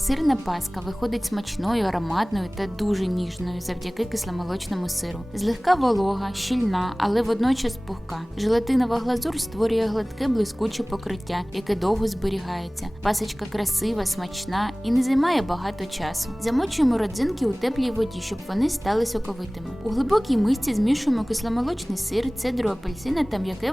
Сирна паска виходить смачною, ароматною та дуже ніжною завдяки кисломолочному сиру. Злегка волога, щільна, але водночас пухка. Желатинова глазур створює гладке блискуче покриття, яке довго зберігається. Пасочка красива, смачна і не займає багато часу. Замочуємо родзинки у теплій воді, щоб вони стали соковитими. У глибокій мисці змішуємо кисломолочний сир, цедру апельсина та м'яке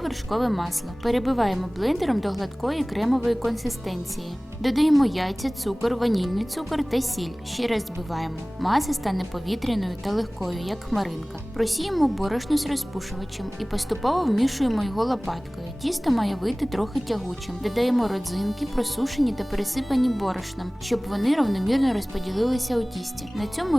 вершкове масло. Перебиваємо блендером до гладкої кремової консистенції. Додаємо яйця, цукор, ванільний цукор та сіль. Ще раз збиваємо. Маса стане повітряною та легкою, як хмаринка. Просіємо борошно з розпушувачем і поступово вмішуємо його лопаткою. Тісто має вийти трохи тягучим. Додаємо родзинки, просушені та пересипані борошном, щоб вони равномірно розподілилися у тісті. На цьому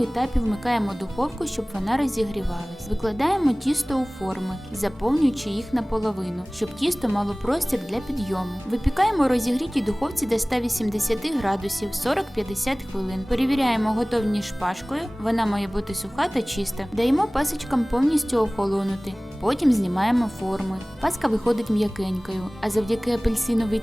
етапі вмикаємо духовку, щоб вона розігрівалась. Викладаємо тісто у форми, заповнюючи їх наполовину, щоб тісто мало простір для підйому. Випікаємо розігрітій духовці до 180 градусів 40-50 хвилин. Перевіряємо готовність шпажкою, вона має бути суха та чиста. Даємо пасочкам повністю охолонути. Потім знімаємо форми. Паска виходить м'якенькою, а завдяки апельсиновій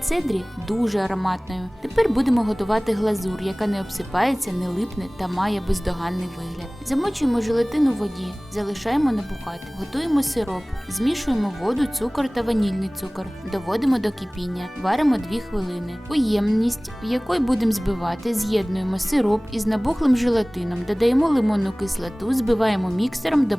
цедрі дуже ароматною. Тепер будемо готувати глазур, яка не обсипається, не липне та має бездоганний вигляд. Замочуємо желатин у воді, залишаємо набухати, готуємо сироп, змішуємо воду, цукор та ванільний цукор, доводимо до кипіння, варимо 2 хвилини. У ємність, в якої будемо збивати, з'єднуємо сироп із набухлим желатином, додаємо лимонну кислоту, збиваємо міксером до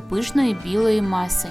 пишної білої маси.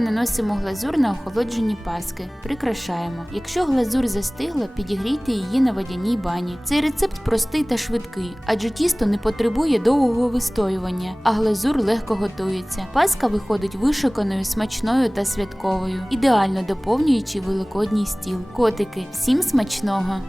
Наносимо глазур на охолоджені паски, прикрашаємо. Якщо глазур застигла, підігрійте її на водяній бані. Цей рецепт простий та швидкий, адже тісто не потребує довгого вистоювання, а глазур легко готується. Паска виходить вишуканою, смачною та святковою, ідеально доповнюючи великодній стіл. Котики, всім смачного!